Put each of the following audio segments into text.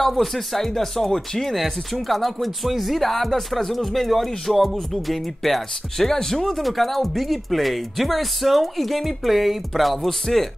tal você sair da sua rotina e assistir um canal com edições iradas trazendo os melhores jogos do Game Pass? Chega junto no canal Big Play, diversão e gameplay pra você.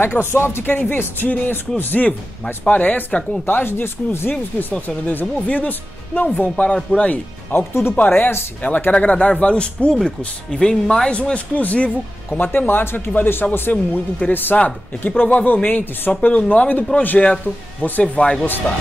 Microsoft quer investir em exclusivo, mas parece que a contagem de exclusivos que estão sendo desenvolvidos não vão parar por aí. Ao que tudo parece, ela quer agradar vários públicos e vem mais um exclusivo com uma temática que vai deixar você muito interessado e que provavelmente só pelo nome do projeto você vai gostar.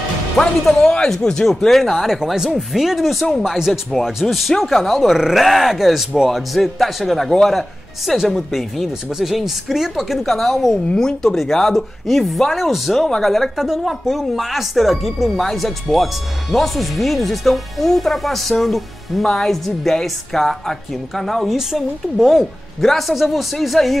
Fala mitológicos de Player na área com mais um vídeo do seu Mais Xbox, o seu canal do Rega Xbox. E tá chegando agora Seja muito bem-vindo. Se você já é inscrito aqui no canal, muito obrigado. E valeuzão a galera que está dando um apoio master aqui para o Mais Xbox. Nossos vídeos estão ultrapassando mais de 10k aqui no canal. Isso é muito bom. Graças a vocês aí,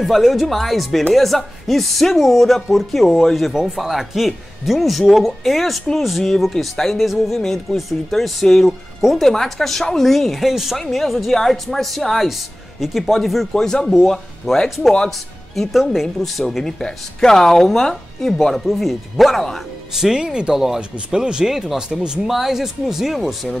valeu demais, beleza? E segura, porque hoje vamos falar aqui de um jogo exclusivo que está em desenvolvimento com o estúdio terceiro, com temática Shaolin, é isso aí mesmo, de artes marciais e que pode vir coisa boa pro Xbox e também pro seu Game Pass. Calma e bora pro vídeo. Bora lá! Sim, mitológicos, pelo jeito nós temos mais exclusivos sendo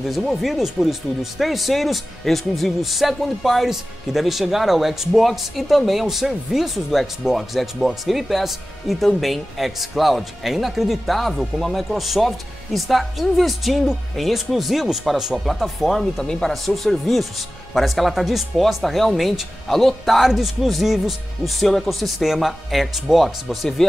desenvolvidos por estúdios terceiros, exclusivos second parties, que devem chegar ao Xbox e também aos serviços do Xbox, Xbox Game Pass e também xCloud. É inacreditável como a Microsoft está investindo em exclusivos para sua plataforma e também para seus serviços. Parece que ela está disposta realmente a lotar de exclusivos o seu ecossistema Xbox. Você vê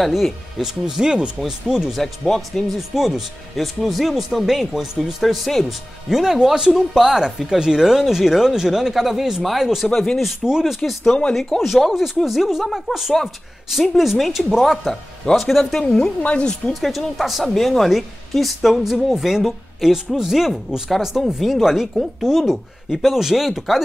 ali exclusivos com estúdios Xbox Games Studios, exclusivos também com estúdios terceiros. E o negócio não para, fica girando, girando, girando e cada vez mais você vai vendo estúdios que estão ali com jogos exclusivos da Microsoft. Simplesmente brota. Eu acho que deve ter muito mais estúdios que a gente não está sabendo ali que estão desenvolvendo exclusivo. Os caras estão vindo ali com tudo. E pelo jeito, cada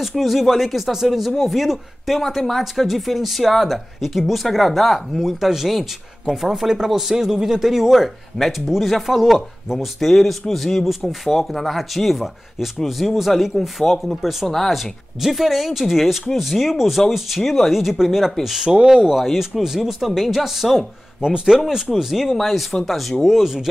exclusivo ali que está sendo desenvolvido tem uma temática diferenciada e que busca agradar muita gente. Conforme eu falei para vocês no vídeo anterior, Matt Booty já falou, vamos ter exclusivos com foco na narrativa, exclusivos ali com foco no personagem, diferente de exclusivos ao estilo ali de primeira pessoa e exclusivos também de ação. Vamos ter um exclusivo mais fantasioso, de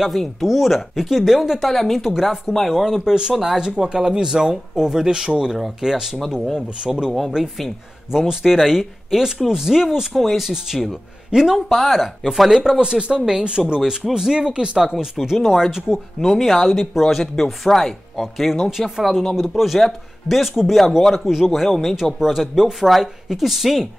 aventura e que dê um detalhamento gráfico maior no personagem com aquela visão over the shoulder, ok? Acima do ombro, sobre o ombro, enfim. Vamos ter aí exclusivos com esse estilo. E não para! Eu falei para vocês também sobre o exclusivo que está com o estúdio nórdico, nomeado de Project Belfry, ok? Eu não tinha falado o nome do projeto, descobri agora que o jogo realmente é o Project Belfry e que sim,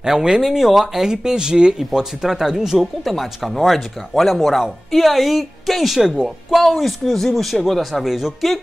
é um MMORPG e pode se tratar de um jogo com temática nórdica. Olha a moral. E aí, quem chegou? Qual exclusivo chegou dessa vez? O que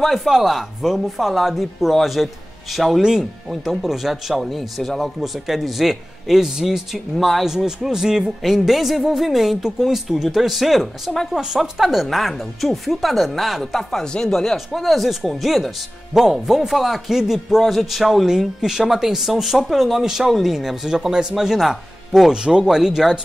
vai falar? Vamos falar de Project Shaolin, ou então Projeto Shaolin, seja lá o que você quer dizer, existe mais um exclusivo em desenvolvimento com o estúdio terceiro. Essa Microsoft tá danada, o tio Phil tá danado, tá fazendo ali as coisas escondidas. Bom, vamos falar aqui de Project Shaolin, que chama atenção só pelo nome Shaolin, né? Você já começa a imaginar. Pô, jogo ali de artes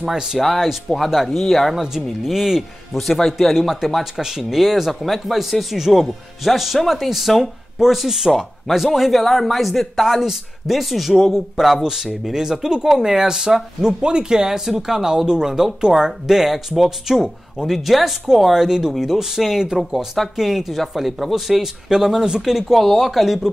marciais, porradaria, armas de melee, você vai ter ali uma temática chinesa, como é que vai ser esse jogo? Já chama atenção por si só. Mas vamos revelar mais detalhes desse jogo para você, beleza? Tudo começa no podcast do canal do Randall Thor, The Xbox 2, onde Jess Corden do Windows Central, Costa Quente, já falei para vocês, pelo menos o que ele coloca ali pro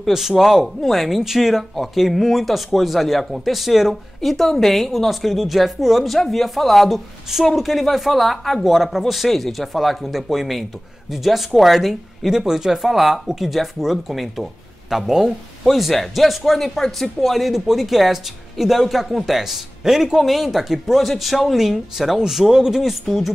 pessoal não é mentira, ok? Muitas coisas ali aconteceram e também o nosso querido Jeff Grubb já havia falado sobre o que ele vai falar agora para vocês. A gente vai falar aqui um depoimento de Jess Corden e depois a gente vai falar o que Jeff Grubb comentou, tá bom? Pois é, Jess Corden participou ali do podcast e daí o que acontece? Ele comenta que Project Shaolin será um jogo de um estúdio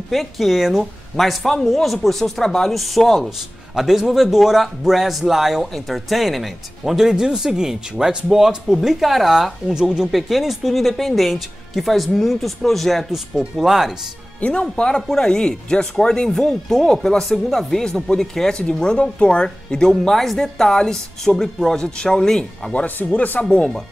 pequeno, mas famoso por seus trabalhos solos, a desenvolvedora Brass Lion Entertainment, onde ele diz o seguinte: o Xbox publicará um jogo de um pequeno estúdio independente que faz muitos projetos populares. E não para por aí. Jess Corden voltou pela segunda vez no podcast de Randall Thor e deu mais detalhes sobre Project Shaolin. Agora segura essa bomba.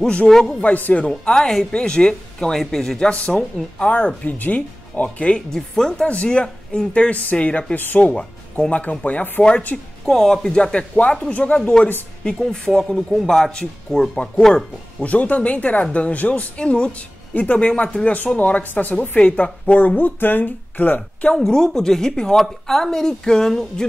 O jogo vai ser um ARPG, que é um RPG de ação, um RPG, ok? De fantasia em terceira pessoa, com uma campanha forte, co-op de até 4 jogadores e com foco no combate corpo a corpo. O jogo também terá dungeons e loot e também uma trilha sonora que está sendo feita por Wu-Tang Clan, que é um grupo de hip hop americano de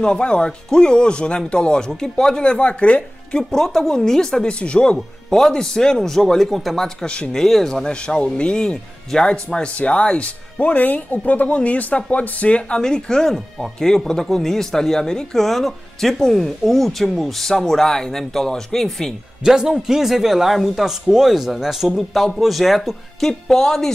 Nova York. Curioso, né, mitológico, que pode levar a crer que o protagonista desse jogo pode ser um jogo ali com temática chinesa, né, Shaolin, de artes marciais, porém o protagonista pode ser americano, ok? O protagonista ali é americano, tipo um último samurai, né, mitológico, enfim. Jazz não quis revelar muitas coisas, né, sobre o tal projeto que pode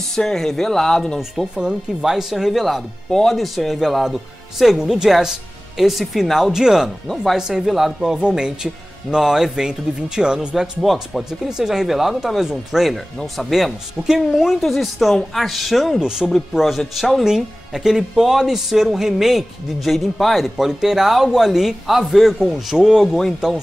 ser revelado, não estou falando que vai ser revelado, pode ser revelado, segundo Jazz, esse final de ano. Não vai ser revelado provavelmente no evento de 20 anos do Xbox. Pode ser que ele seja revelado através de um trailer, não sabemos. O que muitos estão achando sobre Project Shaolin é que ele pode ser um remake de Jade Empire, pode ter algo ali a ver com o jogo, ou então um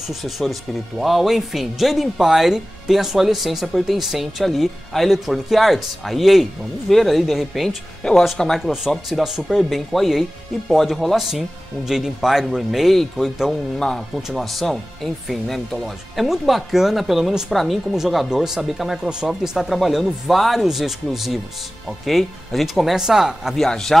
sucessor espiritual, enfim. Jade Empire tem a sua licença pertencente ali à Electronic Arts, a EA. Vamos ver aí de repente. Eu acho que a Microsoft se dá super bem com a EA e pode rolar sim um Jade Empire remake ou então uma continuação, enfim, né, mitológico. É muito bacana, pelo menos para mim como jogador, saber que a Microsoft está trabalhando vários exclusivos, ok? A gente começa a viajar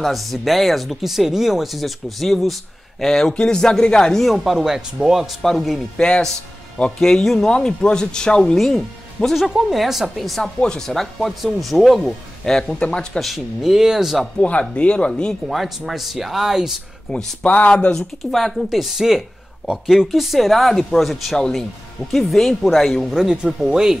nas ideias do que seriam esses exclusivos, é, o que eles agregariam para o Xbox, para o Game Pass, ok? E o nome Project Shaolin, você já começa a pensar, poxa, será que pode ser um jogo é, com temática chinesa, porradeiro ali, com artes marciais, com espadas? O que, que vai acontecer? Ok? O que será de Project Shaolin? O que vem por aí? Um grande AAA?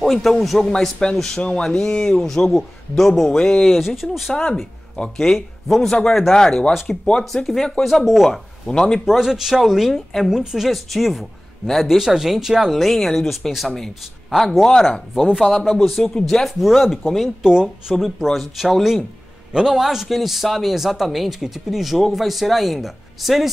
Ou então um jogo mais pé no chão ali, um jogo Double A? A gente não sabe, ok? Vamos aguardar, eu acho que pode ser que venha coisa boa. O nome Project Shaolin é muito sugestivo né? Deixa a gente além ali dos pensamentos. Agora, vamos falar para você o que o Jeff Grubb comentou sobre Project Shaolin. Eu não acho que eles sabem exatamente que tipo de jogo vai ser ainda. Se eles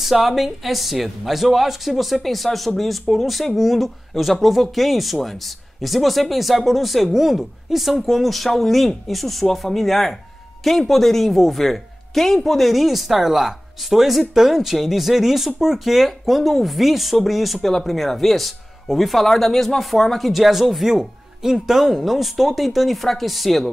sabem, é cedo, mas eu acho que se você pensar sobre isso por um segundo, eu já provoquei isso antes. E se você pensar por um segundo, e são como Shaolin, isso soa familiar. Quem poderia envolver? Quem poderia estar lá? Estou hesitante em dizer isso porque, quando ouvi sobre isso pela primeira vez, ouvi falar da mesma forma que Jazz ouviu. Então, não estou tentando enfraquecê-lo,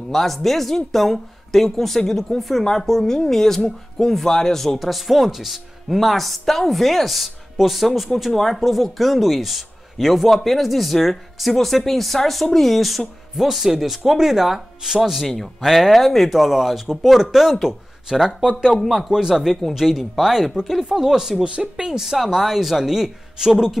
mas desde então tenho conseguido confirmar por mim mesmo com várias outras fontes. Mas talvez possamos continuar provocando isso. E eu vou apenas dizer que se você pensar sobre isso, você descobrirá sozinho. É mitológico. Portanto, Será que pode ter alguma coisa a ver com Jade Empire? Porque ele falou, se você pensar mais ali sobre o que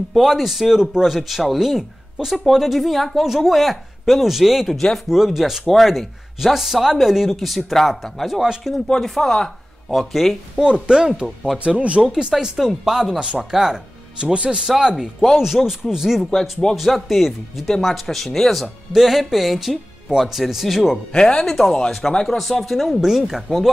pode ser o Project Shaolin, você pode adivinhar qual jogo é. Pelo jeito, Jeff Grubb de Ascorden já sabe ali do que se trata, mas eu acho que não pode falar, ok? Portanto, pode ser um jogo que está estampado na sua cara. Se você sabe qual jogo exclusivo que o Xbox já teve de temática chinesa, de repente Pode ser esse jogo. É mitológico, a Microsoft não brinca quando o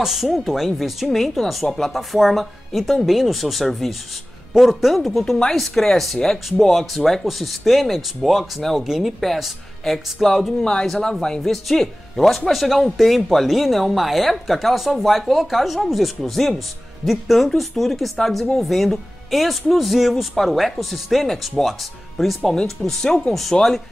assunto é investimento na sua plataforma e também nos seus serviços. Portanto, quanto mais cresce Xbox, o ecossistema Xbox, né, o Game Pass, xCloud, mais ela vai investir. Eu acho que vai chegar um tempo ali, né, uma época que ela só vai colocar jogos exclusivos de tanto estúdio que está desenvolvendo exclusivos para o ecossistema Xbox, principalmente para o seu console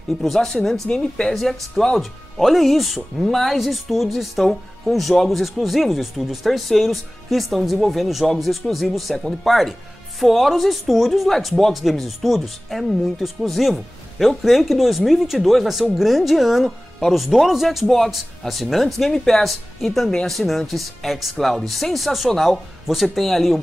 e para os assinantes Game Pass e xCloud. Olha isso, mais estúdios estão com jogos exclusivos, estúdios terceiros que estão desenvolvendo jogos exclusivos second party. Fora os estúdios do Xbox Games Studios, é muito exclusivo. Eu creio que 2022 vai ser o grande ano para os donos de Xbox, assinantes Game Pass e também assinantes xCloud. Sensacional! Você tem ali um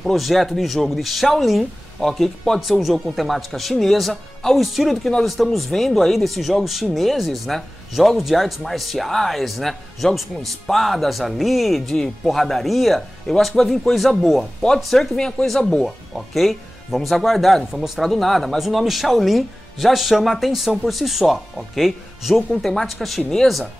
projeto de jogo de Shaolin, ok? Que pode ser um jogo com temática chinesa, ao estilo do que nós estamos vendo aí desses jogos chineses, né? jogos de artes marciais, né? Jogos com espadas ali, de porradaria. Eu acho que vai vir coisa boa. Pode ser que venha coisa boa, ok? Vamos aguardar, não foi mostrado nada, mas o nome Shaolin já chama a atenção por si só, ok? Jogo com temática chinesa,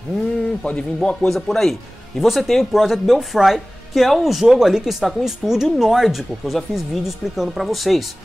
hum, pode vir boa coisa por aí. E você tem o Project Belfry, que é um jogo ali que está com um estúdio nórdico, que eu já fiz vídeo explicando para vocês.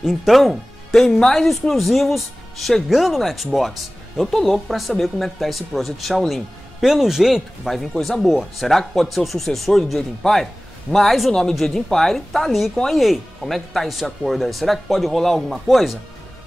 Então, tem mais exclusivos chegando no Xbox. Eu tô louco para saber como é que tá esse Project Shaolin. Pelo jeito, vai vir coisa boa. Será que pode ser o sucessor do Jade Empire? Mas o nome Jade Empire tá ali com a EA. Como é que tá esse acordo aí? Será que pode rolar alguma coisa?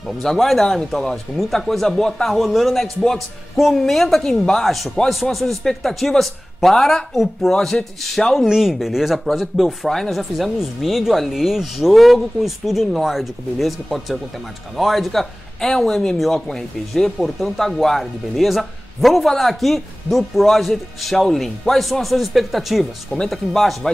Vamos aguardar, mitológico. Muita coisa boa tá rolando no Xbox. Comenta aqui embaixo quais são as suas expectativas para o Project Shaolin, beleza? Project Belfry, nós já fizemos vídeo ali, jogo com estúdio nórdico, beleza? Que pode ser com temática nórdica, é um MMO com RPG, portanto aguarde, beleza? Vamos falar aqui do Project Shaolin. Quais são as suas expectativas? Comenta aqui embaixo. Vai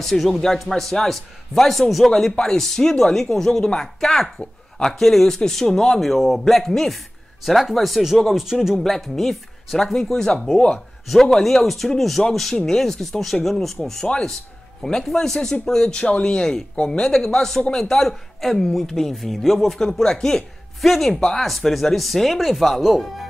ser jogo de artes marciais? Vai ser um jogo ali parecido ali com o jogo do macaco? Aquele, eu esqueci o nome, o Black Myth? Será que vai ser jogo ao estilo de um Black Myth? Será que vem coisa boa? Jogo ali ao estilo dos jogos chineses que estão chegando nos consoles? Como é que vai ser esse projeto Shaolin aí? Comenta aqui embaixo, seu comentário é muito bem-vindo. E eu vou ficando por aqui. Fique em paz, felicidade sempre, falou!